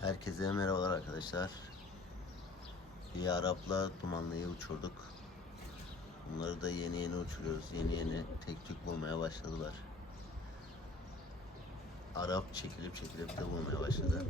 Herkese merhabalar arkadaşlar. Bir Arap'la dumanlıyı uçurduk. Bunları da yeni yeni uçuruyoruz. Yeni yeni tek tük bulmaya başladılar. Arap çekilip çekilip de bulmaya başladı.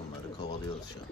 Onları kovalıyoruz şu an.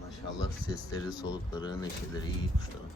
Maşallah sesleri, solukları, neşeleri iyi kuşların.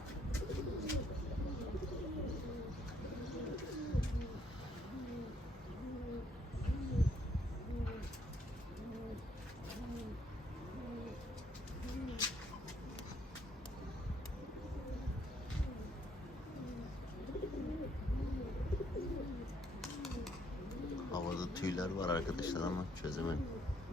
Havada tüyler var arkadaşlar ama çözemedim.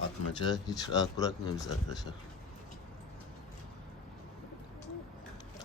Atmaca hiç rahat bırakmıyor bizi arkadaşlar.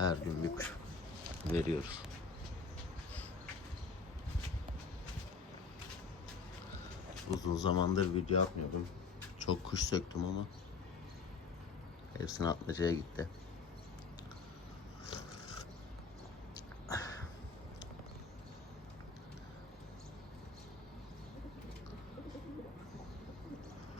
Her gün bir kuş veriyoruz. Uzun zamandır video atmıyordum. Çok kuş söktüm ama hepsini atmacaya gitti.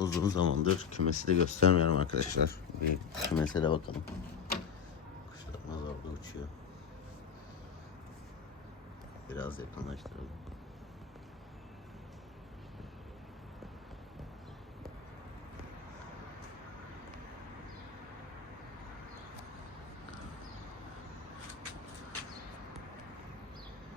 Uzun zamandır kümesi de göstermiyorum arkadaşlar. Bir kümese de bakalım. Kuşlarımız orada uçuyor. Biraz yakınlaştıralım.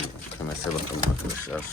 Şöyle kümese bakalım arkadaşlar.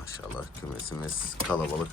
Maşallah kümesimiz kalabalık.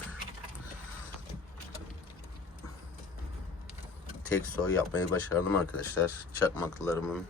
Tek soy yapmayı başardım arkadaşlar. Çakmaklarımın,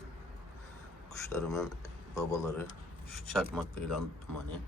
kuşlarımın babaları. Şu çakmaklıyla dumani.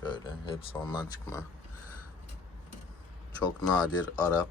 Şöyle hepsi ondan çıkma. Çok nadir Arap.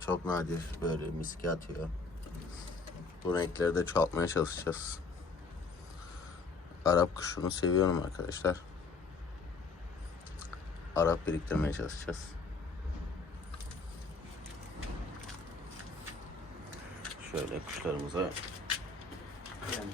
Çok nadir böyle miski atıyor. Bu renkleri de çoğaltmaya çalışacağız. Arap kuşunu seviyorum arkadaşlar. Arap biriktirmeye çalışacağız. Şöyle kuşlarımıza yan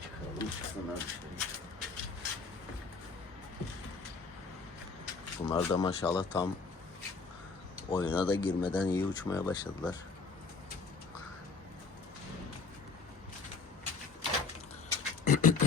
çıkaralım. Çıksınlar dışarı. Bunlar da maşallah tam oyuna da girmeden iyi uçmaya başladılar.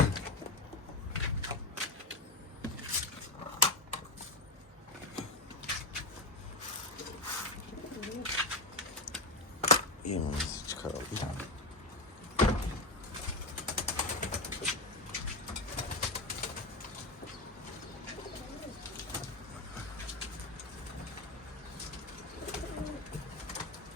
Yemimizi çıkaralım.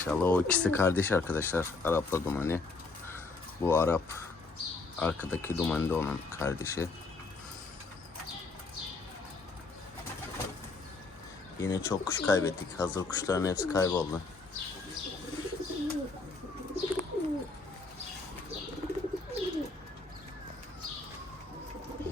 Maşallah o ikisi kardeş arkadaşlar. Arap'la Dumani. Bu Arap arkadaki Dumani de onun kardeşi. Yine çok kuş kaybettik. Hazır kuşların hepsi kayboldu.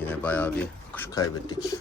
Yine bayağı bir kuş kaybettik.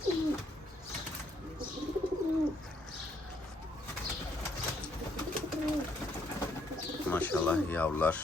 Maşallah yavrular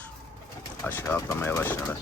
aşağı atlamaya başladı.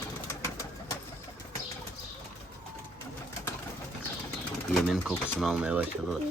Yemin kokusunu almaya başladılar.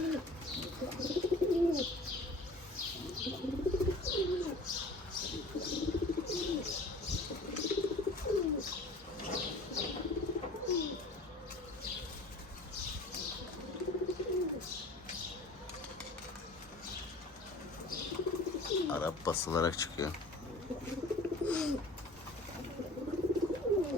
Arap basılarak çıkıyor.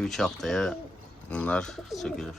2-3 haftaya bunlar sökülür.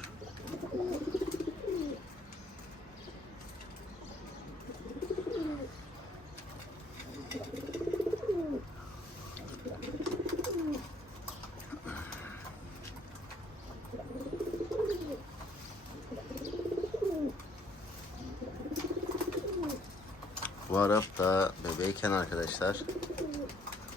Bu Arap da bebeyken arkadaşlar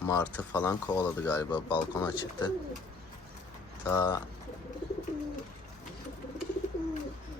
martı falan kovaladı galiba. Balkona çıktı. Ta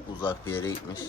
uzak bir yere gitmiş.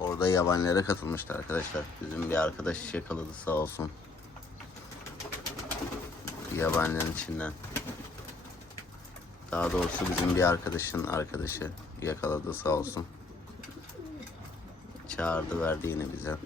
Orada yabanilere katılmıştı arkadaşlar. Bizim bir arkadaş yakaladı sağ olsun. Yabanilerin içinden. Daha doğrusu bizim bir arkadaşın arkadaşı yakaladı sağ olsun. Çağırdı verdi yine bize.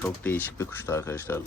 Çok değişik bir kuştu arkadaşlar.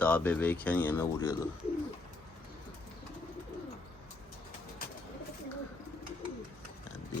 Daha bebeyken yeme vuruyordu.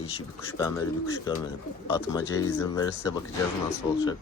Değişik bir kuş. Ben böyle bir kuş görmedim. Atmacaya izin verirse bakacağız nasıl olacak.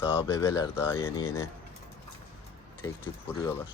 Daha bebeler daha yeni yeni. Tek tük vuruyorlar.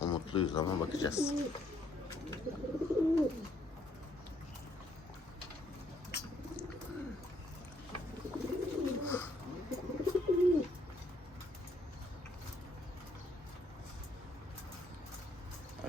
Umutluyuz ama bakacağız.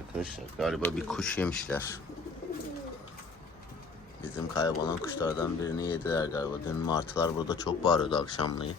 Arkadaşlar galiba bir kuş yemişler. Bizim kaybolan kuşlardan birini yediler galiba. Dün martılar burada çok bağırıyordu akşamleyin.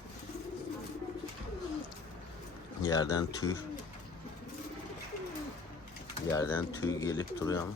Yerden tüy Yerden tüy gelip duruyor ama.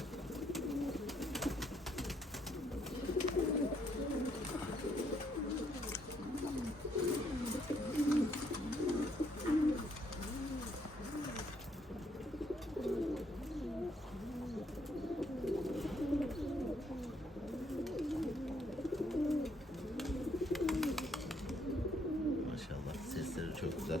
Maşallah sesleri çok güzel.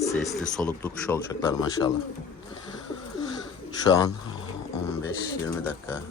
Sesli soluklu kuş olacaklar maşallah. Şu an 15-20 dakika.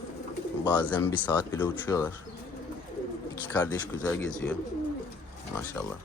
Bazen bir saat bile uçuyorlar. İki kardeş güzel geziyor. Maşallah.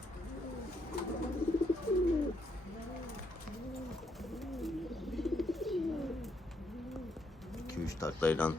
İki üç taklayla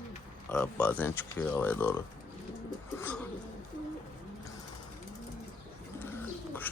Arap bazen çıkıyor havaya doğru.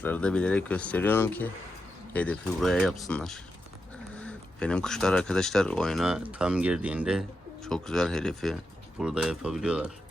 Kuşları da bilerek gösteriyorum ki hedefi buraya yapsınlar. Benim kuşlar arkadaşlar oyuna tam girdiğinde çok güzel hedefi burada yapabiliyorlar.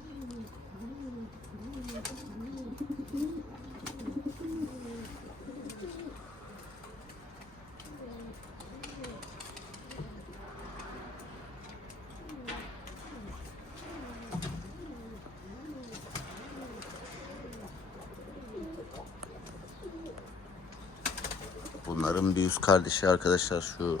Bunların bir üst kardeşi arkadaşlar şu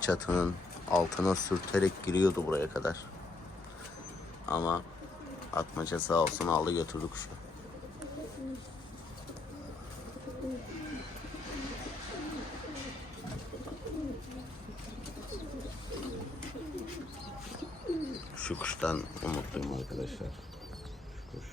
çatının altına sürterek giriyordu buraya kadar. Ama atmaca sağ olsun aldı götürdü kuşu. Şu kuştan umutluyum arkadaşlar. Şu kuş.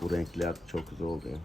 Bu renkler çok güzel oluyor.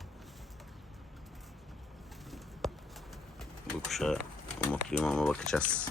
Bu kuşa umutluyum ama bakacağız.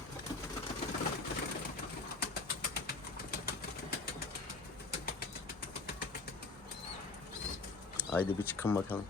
Haydi bir çıkın bakalım.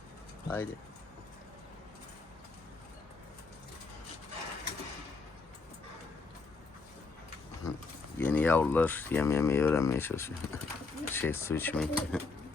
Haydi. Yeni yavrular yem yemeyi öğrenmeye çalışıyor. şey su içmeyi.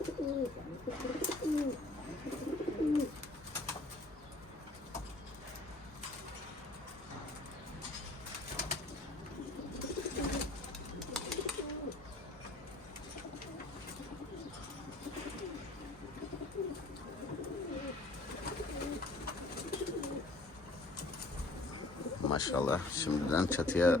Maşallah. Şimdiden çatıya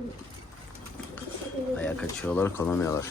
ayak açıyorlar, konamıyorlar.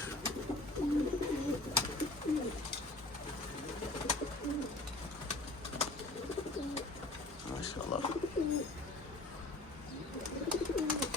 Maşallah.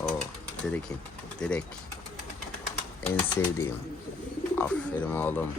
O direkin. Direk. En sevdiğim. Aferin oğlum.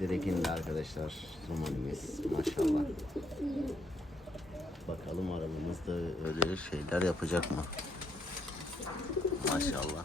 Direkin de arkadaşlar. Romanimiz. Maşallah. Bakalım arabamızda öyle şeyler yapacak mı? Maşallah.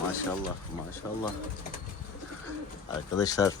Maşallah, maşallah. Arkadaşlar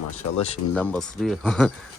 maşallah şimdiden basılıyor.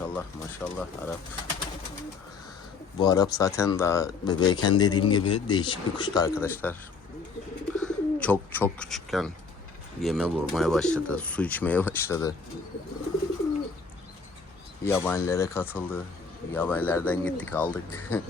Maşallah maşallah Arap. Bu Arap zaten daha bebeğken dediğim gibi değişik bir kuştu arkadaşlar. Çok çok küçükken yeme vurmaya başladı. Su içmeye başladı. Yabanilere katıldı. Yabanilerden gittik aldık.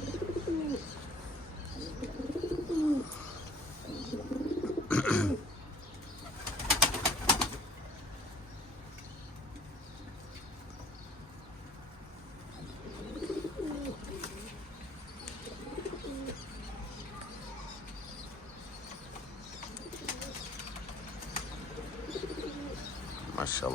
Maşallah.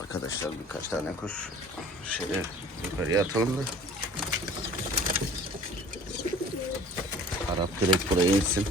Arkadaşlar birkaç tane kuş şöyle yukarıya atalım da. Arap direkt buraya insin.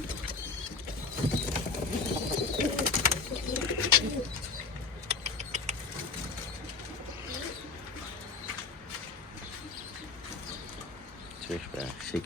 Tüh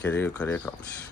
Şekeri yukarıya kalmış.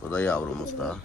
Bu da yavrumuz da.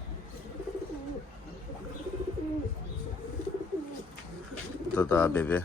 Bu da daha bebe.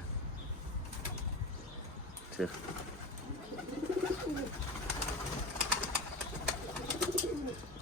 Tüh.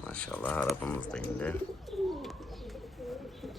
Maşallah arabamız da indi.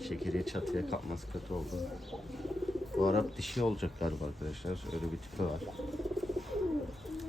Şekeri çatıya kalkması kötü oldu. Bu Arap dişi olacak galiba arkadaşlar. Öyle bir tipi var.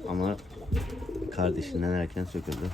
Ama kardeşinden erken söküldü.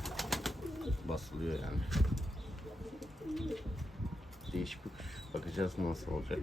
Basılıyor yani. Değişik bir kuş. Bakacağız nasıl olacak.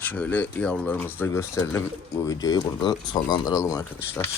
Şöyle yavrularımızı da gösterelim. Bu videoyu burada sonlandıralım arkadaşlar.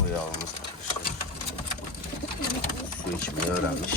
Bu yavrumuz arkadaşlar su içmeyi öğrenmiş.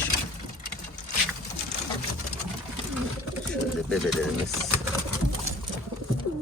Şöyle bebelerimiz.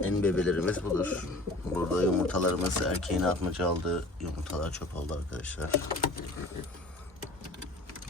En bebelerimiz budur. Burada yumurtalarımız erkeğin atmaca aldığı yumurtalar çok oldu arkadaşlar.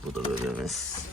Bu da bebeğimiz.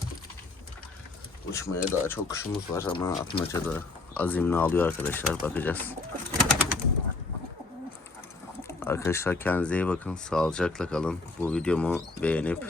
Uçmaya daha çok kuşumuz var ama atmaca da azimli alıyor arkadaşlar. Bakacağız. Arkadaşlar kendinize iyi bakın. Sağlıcakla kalın. Bu videomu beğenip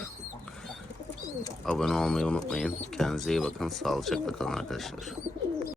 abone olmayı unutmayın. Kendinize iyi bakın. Sağlıcakla kalın arkadaşlar.